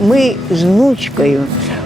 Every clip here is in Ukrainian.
Ми з внучкою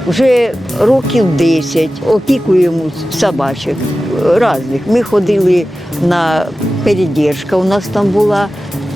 вже років 10 опікуємо собачок різних. Ми ходили на передержка, у нас там була,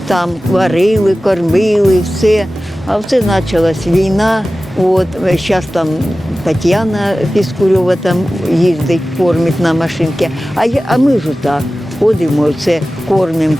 там варили, кормили, все. А все почалась війна. От зараз там Тетяна Піскурьова там їздить, кормить на машинці. А, я, а ми ж так ходимо, це кормимо.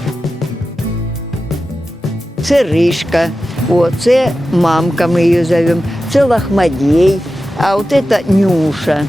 Це ришка, о, це мамка, ми її зовемо, це лохмадей, а от це нюша.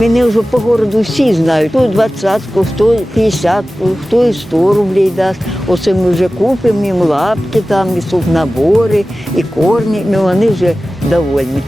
Мене вже по городу всі знають. Хто двадцятку, хто 50, хто і 100 рублей дасть. Оце ми вже купимо їм лапки, там, і сухнабори, і кормі, і вони вже довольні.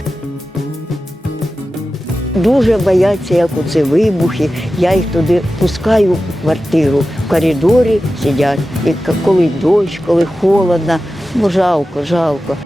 Дуже бояться, як оці вибухи. Я їх туди пускаю в квартиру. В коридорі сидять. І коли дощ, коли холодно. Ну жалко, жалко.